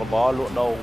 របរលក់ដូង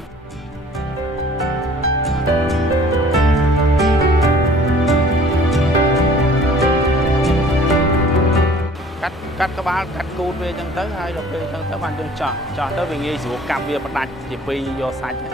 កាត់កាត់ក្បាលកាត់គូតវាអញ្ចឹងទៅហើយដល់ពេលអញ្ចឹងទៅបានយើងចោះចោះទៅវាងាយស្រួលកាប់វាផ្ដាច់ជាពីរយកសាច់ហ្នឹង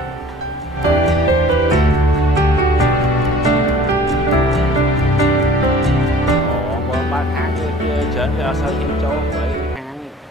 អូបើបើខាងវាវាច្រើនវាអត់សូវហ៊ានចូលព្រោះ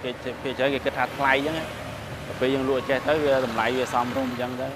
ខាងគេគេច្រើនគេគិតថាថ្លៃអញ្ចឹងណាដល់ពេលយើងលក់ចេះទៅវាតម្លៃវាសមរម្យអញ្ចឹងទៅ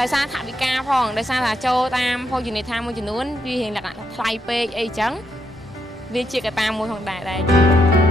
ដោយសារថវិកាផងដោយសារថាចូលតាមភោជនីយដ្ឋានមួយចំនួនវារៀងលក្ខណៈថ្លៃពេកអីចឹងវាជាកត្តាមួយផងដែរដែរ